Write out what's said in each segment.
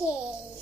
Okay,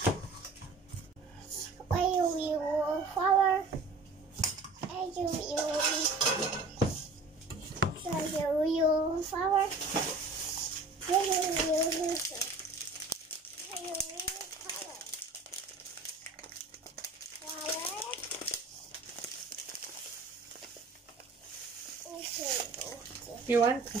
You're welcome.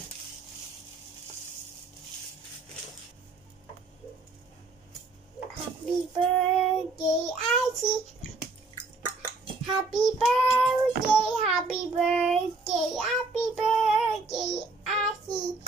Happy birthday, Auntie. Happy birthday, happy birthday, happy birthday, Auntie.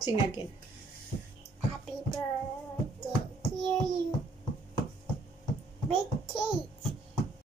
Sing again.